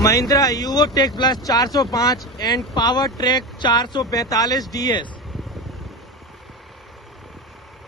Mahindra Yuvo tech plus 405 and power track 445 DS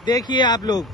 देखिए आप लोग।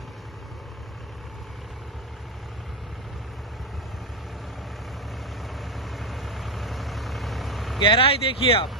गहराई देखिए आप।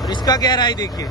और इसका गहराई देखिए।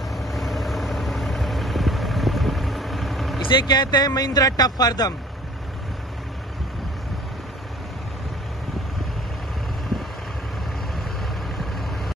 इसे कहते हैं महिंद्रा टफ फरदम